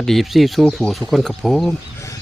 วัสดีซี่สู้ผู้สุกคนกับผม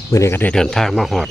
เมื่อนี้ก็ได้เดินทางมาหอด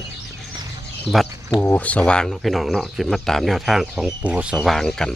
วัดปูสว่างเนาะพี่น้องเนาะจะมาตามแนวทางของปูสว่างกัน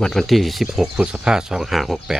วันวันที่ 16พฤษภาคม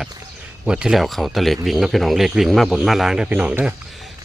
2568วันที่แล้วเขาตะเลกวิ่งเนาะพี่น้องเลขวิ่งมาบนมาล้างได้อพี่น้องเด้อ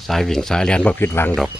สายวิ่งสายเรียนบ่ผิดหวังดอก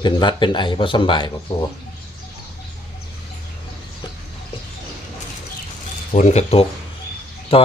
เป็นวัดเป็นไอเพราะสบายป่ะปูฝนกระตกต่อ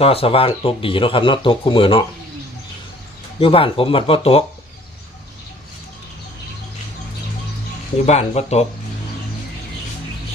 ต่อสว่างตกดีเนาะครับเนาะตกคู่มือเนาะอยู่บ้านผมมันว่าตกอยู่บ้านว่าตก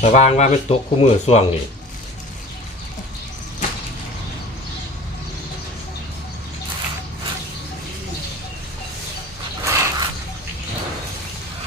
สว่างว่ามันตกคู่มือส่วงนี่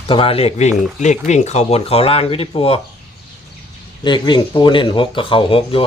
แตว่าเลขวิ่ง เลขวิ่งเขาบนเขาล่างอยู่ที่ปัวเลขวิ่งปูเน้นหกกับเขาหกอยู่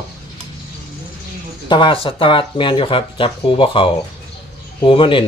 แตว่าสตวัตแมนอยู่ครับ จับคูบ่เขาปูมาเน้น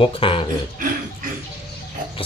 หกหาเลย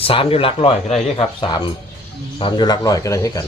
สามอยู่หลักร้อยก็ได้เด้ครับสามสามอยู่หลักร้อยก็ได้ให้กัน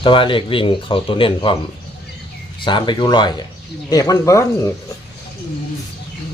แต่ว่าเลขวิ่งเขาตัวเน้นพร้อมสามไปอยู่ร้อยเลขมันเบิ้ล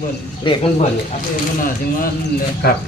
เบิ่นเลขมันเบิ้ลเบิ่นมันน่าสิมานั่นเลยครับ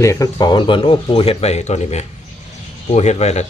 เลขมันเป่ามันเบิ้ลโอ้ปูเฮ็ดไว้ตัวนี้แม่ปูเฮ็ดไว้แล้ว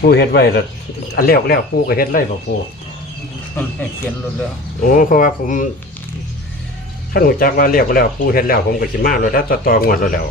ปูเฮ็ดไว้แล้วอันเลี้ยวแล้วปูก็เฮ็ดไรบ่ปูมันให้ เขียนรถแล้วโอ้เพราะว่าผมขั้นหูจักว่าเรียกแล้วปูเฮ็ดแล้ว ผมก็สิมาเลยถ้าต่อต่องวดแล้วแล้ว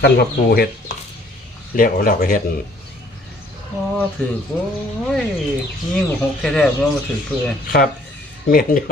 ขั้นว่าปูเฮ็ดเรียกเอาแล้วก็เฮ็ดโอ้ถือโอ้ยยิ่งหกแท้ๆมันมาถือเพื่อนครับเมียนอยู่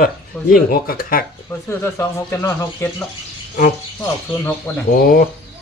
ยิ่งหกกะคักพอซื้อตัวสองหกจะนอนหกเจ็ดเนาะเอาก็ออกศูนย์หกวันน่ะโอ้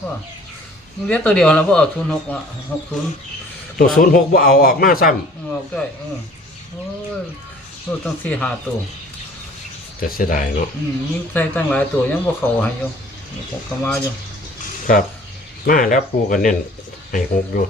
ว่ามึงเลี้ยตัวเดียวแล้วพอออกศูนย์หกอะหกศูนย์ตัวศูนย์หกบ่เอาออกมาซ้ออกได้เออ โอ้ยตัวตั้งสี่ห้าตัวำจะเสียดายเนาะอืมยิ่งใส่ตั้งหลายตัวยังบ่เข้าให้อยู่หกก็มาอยู่ครับ มาแล้วปูก็เน้นให้หกอยู่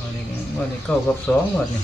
วันนี้วันนี้เก้ากับสองวันนี้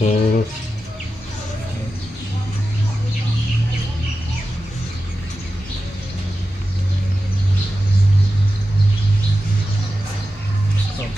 อืม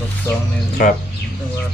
กับสองนี่ครับ จังหวัด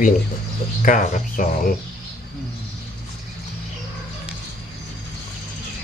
วิ่งเก้ากับสองอืม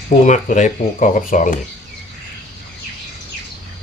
ปูมักตัวใดปูเก้ากับสองนี่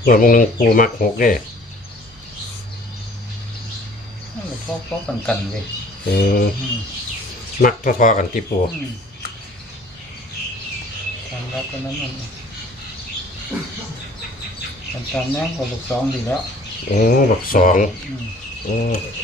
ส่วนมงหนึงปูมักหกเด้ นั่นก็ พอพอกันกันเลยอืมอืมมักทอๆกันที่ปู อืมทำรับกันนั้นมันกันตามแนวของลูกสองดีแล้ว โอ้บักสองอืมโอ้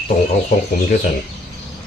ตรงของของผมด้วยสัน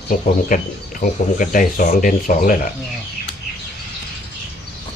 ของผมกันของผมกันได้สองเด่นสองเลยล่ะ เนี่ย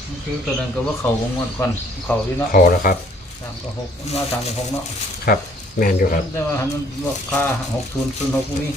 มันคือตัวนั้นก็ว่าเขาวงงดก่อนเขาที่เนาะพอแล้วครับ สามกับหกมันว่าสามกับหกเนาะครับ แมนอยู่ครับ แต่ว่าให้มันบอกค่าหกศูนย์ศูนย์หกพวกนี้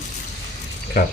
ครับ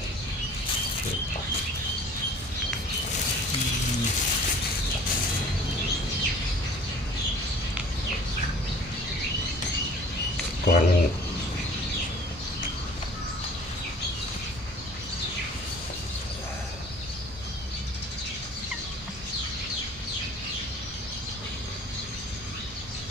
ก่อน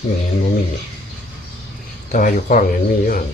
ไม่เห็นมันมี แต่ว่าอยู่ข้างเห็นมีอยู่อัน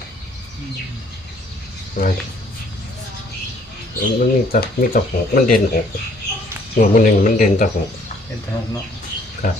อะไรมันมีแต่มีแต่หกมันเด่นหกหัวมันหนึ่งมันเด่นแต่หกเป็นทางเนาะครับ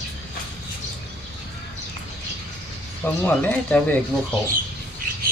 บางงวดแล้วจะเบรกบุเขา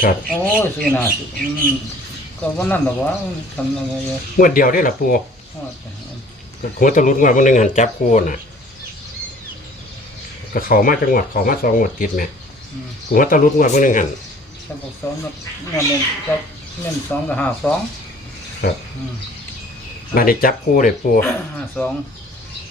ครับโอ้ยสุนาสิอืมก็วันนั้นหรอกว่ามันทำอะไรเยอะงวดเดียวได้หรอปูโอ้ยแต่หัวตะลุดงวดมันหนึ่งหันจับคู่น่ะก็เขามาจังหวัดเขามาสองงวดติดไหมอืม หัวตะลุดงวดมันหนึ่งหันอจับหกสองกับเงินเนี่ยจับเงินสองกับห้าสองครับอืมมาได้จับคู่เลยปูห้าสอง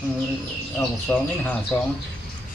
อืมเอาหกสองนี่ห้าสอง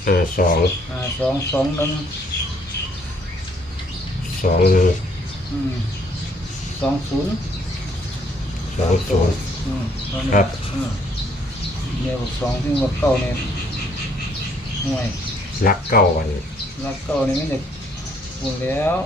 อ่าสองห้าสองสองหนึ่งสองหนึ่งอืมสองศูนย์สองศูนย์ อืมตอนนี้ครับ อืมเดี๋ยวหกสองที่วัดเก้าเนี่ยห่วยรักเก้าวันนี้ รักเก้านี่มันจะพูดแล้ว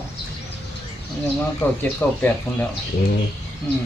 มันยังมาเก้าเจ็ดเก้าแปดคนแล้ว อืมอืม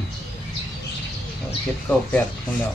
เก้าเจ็ดเก้าแปดคนแล้ว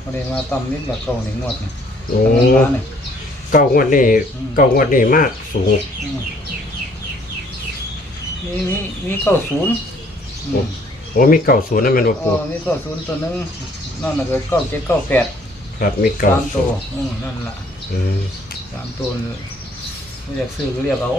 พอได้มาต่ำนิดละเก้าหนึ่งงวดนี่โอ้มันมาเนี่ยเก้างวดนี่อืม เก้างวดนี่มากสูง อืมมีมีมีเก้าศูนย์อืม โอ้มีเก้าศูนย์นั่นแมันบ่อ๋ปูอมีเก้าศูนย์ตัวหนึงนั่นน่ะก็เก้าเจ็ดเก้าแปดครับมีเก้าสามศูตัวนย์อืมนั่นล่ะอืม สามตัวนี่ไม่อยากซื้อก็เรียกเอา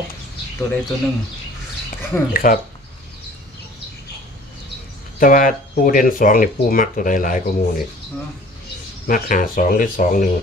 ตัวใดตัวหนึ่ง ครับ แต่ว่าปูเด่นสองนี่ปูมักตัวใดหลายกว่าหมูนี่เนาะมักหาสองหรือสองหนึ่ง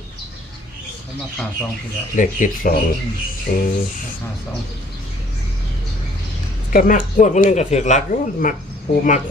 เขามาขาสองทีแล้วเลขติดสองอืมอืมมาขาสองก็มักงวดพวกนึงก็ถือหลักอยู่มักปูมัก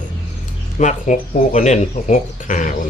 มักหกปูก็เน้นหกหาคน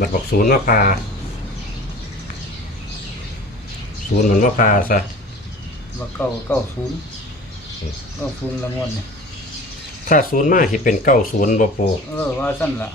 บัดบอกศูนย์มาพา ศูนย์มันมาพาซะมาเก้าเก้าศูนย์เก้าศูนย์ละงวดเนี่ยถ้าศูนย์มาสิเป็นเก้าศูนย์บ่ปูเออว่าสั้นละ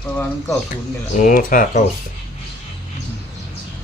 เพราะว่ามันเก้าศูนย์นี่แหละโอ้ถ้าเก้า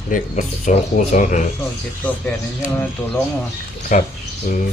เลขบัดสองคูสองหางเก้าเจ็ดเก้าแปดนี่ใช่ไหมตัวร้องมาครับอืม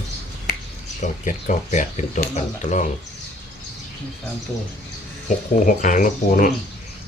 เก้าเจ็ดเก้าแปดเป็นตัวกันตัวร่องมีสามตัวหกคู่หกหางเนาะปูเนาะ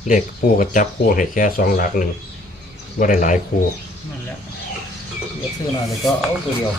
เลขปูก็จับคู่ให้แค่สองหลักหนึ่งว่าได้หลายคู่ นั่นแหละอยากซื้อหน่อยก็จะเอาตัวเดียว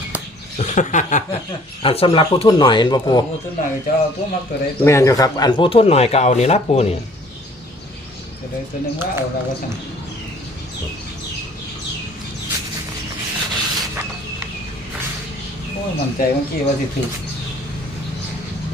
อันสำหรับผู้ทุนหน่อยเห็นบ่ปูเอาตัวหน่อยก็จะเอาตัวมักตัวใดตัวแม่นอยู่ครับ อันผู้ทุนหน่อยก็เอานี่ละปูนี่ตัวใดตัวหนึ่งว่าเอาเราก็สั่งโอ้ยมั่นใจเมื่อกี้ว่าสิถูก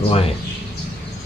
ด้วย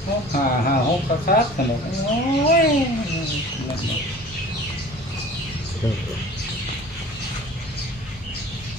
หกห้าห้าหกกระคัดขนมโอ้ยนั่นแหละ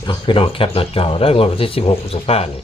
เอา พี่น้องแคปหน้าจอได้งวดวันที่สิบหกพฤษภาเนี่ย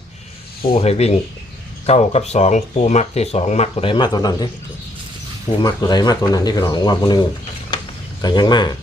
ปูให้วิ่งเก้ากับสองปูมักที่สองมักตัวใดมากตัวนั้นที่ปูมักตัวใดมากตัวนั้นที่พี่น้องว่าพวกนึงก็ยังมาก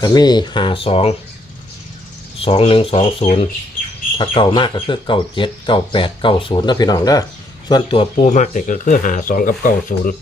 ก็มีหาสองสองหนึ่งสองศูนย์ถ้าเก่ามากก็คือเก้าเจ็ดเก้าแปดเก้าศูนย์นะพี่น้องเด้อส่วนตัวปูมากเนี่ยก็คือหาสองกับเก้าศูนย์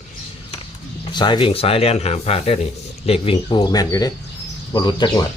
สายวิ่งสายแลนหามพลาดได้อนี่เลขวิ่งปูแม่นอยู่เด้ บรุษจักหวัด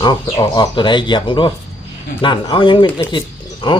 เอาออกออกตัวใดเหยียบมึงดูนั่น เอายังไม่ได้คิดเอา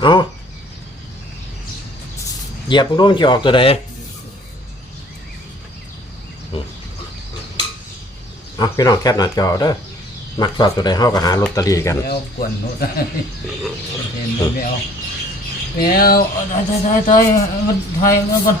เอาเหยียบมึงดูมันจะออกตัวใดอืมเอาพี่น้องแคปหน้าจอเด้อมักชอบตัวใดเฮาก็หาลอตเตอรี่กันแมวกวนโน้ตเห็นบ่แมวแมวถอยถอยถอยถอยมันถอยมันก่อน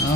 เอา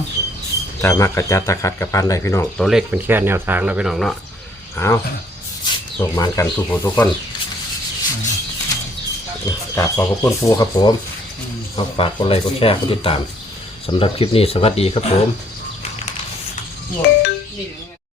ถ้ามากกระจัดตะขัดกระพันได้พี่น้อง ตัวเลขเป็นแค่แนวทางแล้วพี่น้องเนาะเอาส่งมานกันทุกคนทุกคนกราบขอบพระคุณครูครับผมขอฝากกดไลค์กดแชร์กดติดตามสำหรับคลิปนี้สวัสดีครับผมม